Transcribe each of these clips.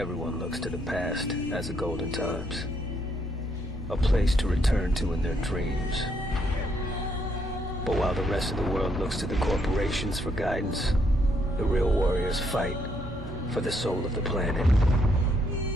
Everyone looks to the past as the golden times. A place to return to in their dreams. But while the rest of the world looks to the corporations for guidance, the real warriors fight for the soul of the planet.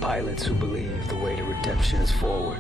Pilots who believe the way to redemption is forward,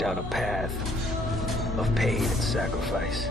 down a path of pain and sacrifice.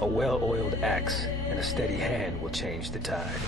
A well-oiled axe and a steady hand will change the tide.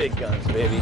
Big guns, baby.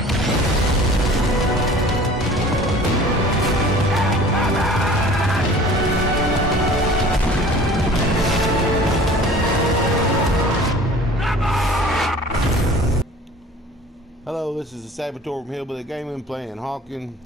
Hello, this is the Saboteur from Hillbilly Gaming playing Hawken.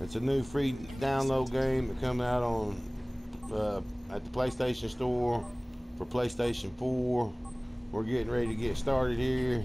It's a new free download game that come out on uh, at the PlayStation Store for PlayStation 4. We're getting ready to get started here.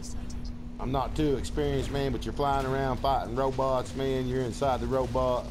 I'm not too experienced, man, but you're flying around fighting robots, man. You're inside the robot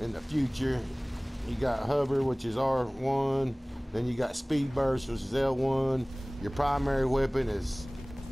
in the future. You got hover, which is R1. Then you got speed burst, which is L1. Your primary weapon is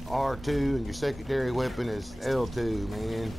R2 and your secondary weapon is L2, man.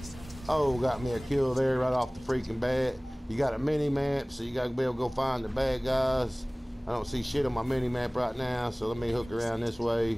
Oh, got me a kill there right off the freaking bat. You got a mini map, so you got to be able to go find the bad guys. I don't see shit on my mini map right now, so let me hook around this way.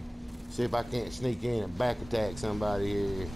See if I can't sneak in and back attack somebody here.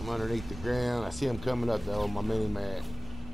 I'm underneath the ground. I see them coming up though on my mini map.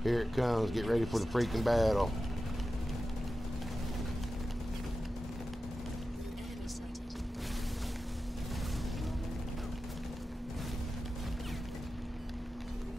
Here it comes. Get ready for the freaking battle.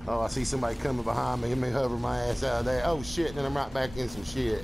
Oh, I see somebody coming behind me. Let me hover my ass out of there. Oh, shit. Then I'm right back in some shit.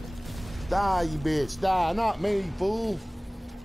Die, you bitch. Die. Not me, fool.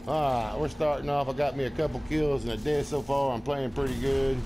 All right, we're starting off. I got me a couple kills and a death so far. I'm playing pretty good.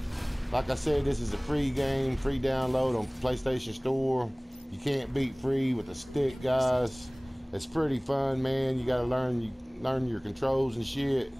Like I said, this is a free game, free download on PlayStation Store. You can't beat free with a stick, guys. It's pretty fun, man. You got to learn you learn your controls and shit.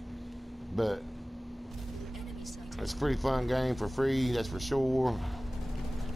But it's a pretty fun game for free, that's for sure.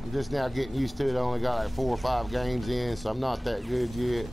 I'm just now getting used to it. I only got like four or five games in, so I'm not that good yet.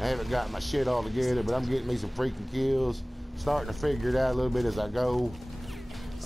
I haven't got my shit all together, but I'm getting me some freaking kills. Starting to figure it out a little bit as I go.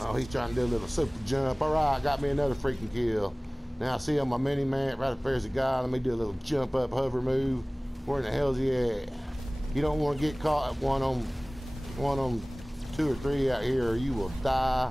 Oh, he's trying to do a little super jump. All right, got me another freaking kill. Now, I see on my mini map, right up there's a guy. Let me do a little jump up hover move. Where in the hell's he at? You don't want to get caught one on one on two or three out here or you will die.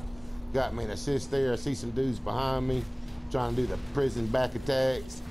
Got me an assist there. I see some dudes behind me trying to do the prison back attacks.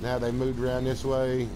Now they moved around this way.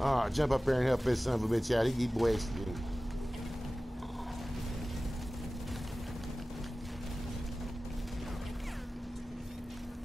All right, jump up there and help this son of a bitch out. He keep wasting.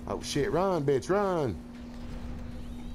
Oh shit, run, bitch, run.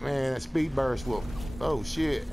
Man, that speed burst will, oh shit.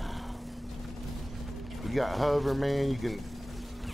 You got hover, man, you can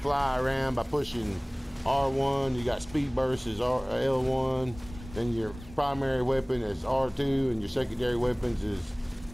fly around by pushing R1. You got speed burst is R, uh, L1. Then your primary weapon is R2 and your secondary weapons is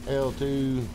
L2.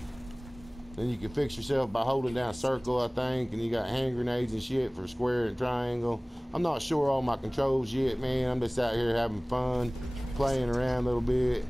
Then you can fix yourself by holding down circle, I think, and you got hand grenades and shit for square and triangle. I'm not sure all my controls yet, man. I'm just out here having fun, playing around a little bit.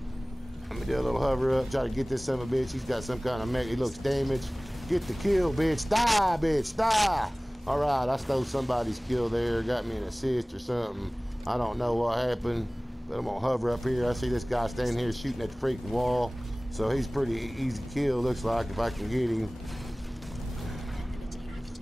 Let me do a little hover up, try to get this son of a bitch. He's got some kind of mech. He looks damaged. Get the kill, bitch. Die, bitch. Die. All right, I stole somebody's kill there. Got me an assist or something. I don't know what happened, but I'm gonna hover up here. I see this guy standing here shooting at the freaking wall. So he's pretty easy kill, looks like, if I can get him.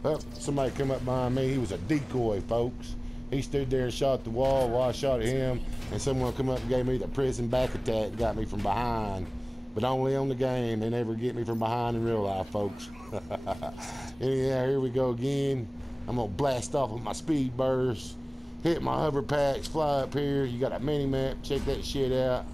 Oh, somebody come up behind me. He was a decoy, folks. He stood there and shot the wall while I shot at him, and someone come up and gave me the prison back attack and got me from behind. But only on the game. They never get me from behind in real life, folks. Anyhow, here we go again. I'm gonna blast off with my speed burst, hit my hover packs, fly up here. You got a mini map, check that shit out.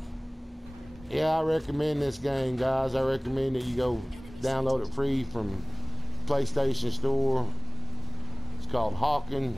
Yeah, I recommend this game, guys. I recommend that you go download it free from PlayStation Store. It's called Hawken.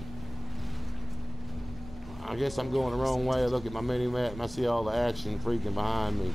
I guess I'm going the wrong way. I look at my mini map and I see all the action freaking behind me.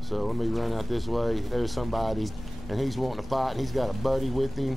So let me run out this way. There's somebody, and he's wanting to fight, and he's got a buddy with him.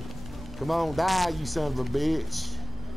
Come on, die, you son of a bitch.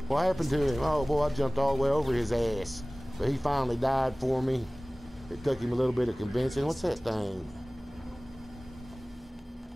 What happened to him? Oh, boy, I jumped all the way over his ass. But he finally died for me. It took him a little bit of convincing. What's that thing?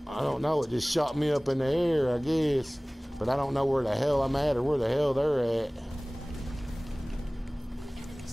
I don't know. It just shot me up in the air, I guess. But I don't know where the hell I'm at or where the hell they're at.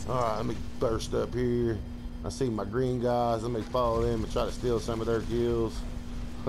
All right, let me burst up here. I see my green guys. Let me follow them and try to steal some of their kills.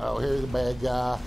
oh, here's a bad guy.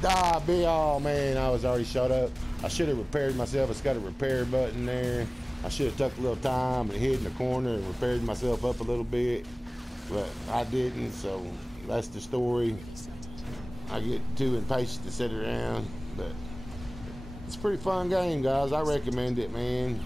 Die, be all man. I was already shot up. I should have repaired myself. It's got a repair button there. I should have took a little time and hid in the corner and repaired myself up a little bit, but I didn't. So that's the story. I get too impatient to sit around, but it's a pretty fun game, guys. I recommend it, man.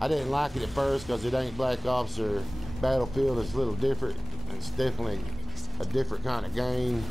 I didn't like it at first because it ain't Black Ops or Battlefield. It's a little different. It's definitely a different kind of game.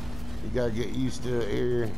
You gotta get used to it here.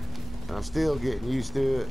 I'm still getting used to it,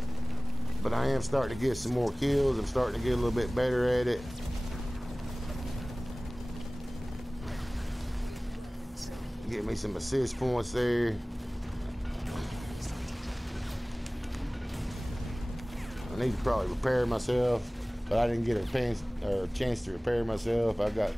but I am starting to get some more kills. I'm starting to get a little bit better at it. Get me some assist points there. I need to probably repair myself, but I didn't get a chance, a chance to repair myself. I got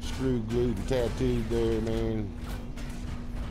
screwed, glued, and tattooed there, man.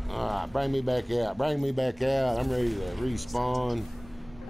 All right, bring me back out. Bring me back out. I'm ready to respawn.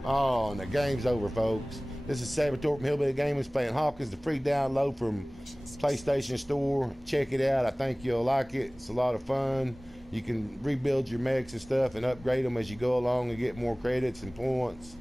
Oh, and the game's over, folks. This is from Hillbilly Gaming playing Hawkins, the free download from PlayStation Store. Check it out. I think you'll like it. It's a lot of fun. You can rebuild your mechs and stuff and upgrade them as you go along and get more credits and points.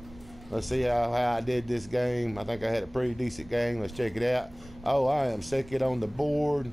Let's see how, how I did this game. I think I had a pretty decent game. Let's check it out. Oh, I am second on the board.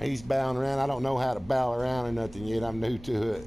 He's bowing around. I don't know how to bow around or nothing yet. I'm new to it.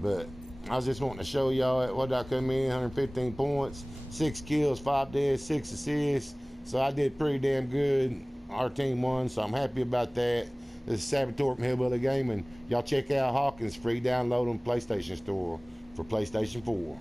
But I was just wanting to show y'all what I come in, 115 points, six kills, five deaths, six assists. So I did pretty damn good. Our team won, so I'm happy about that. This is Saboteur from Hillbilly Gaming. Y'all check out Hawkins free download on PlayStation Store for PlayStation 4.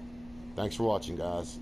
Thanks for watching, guys.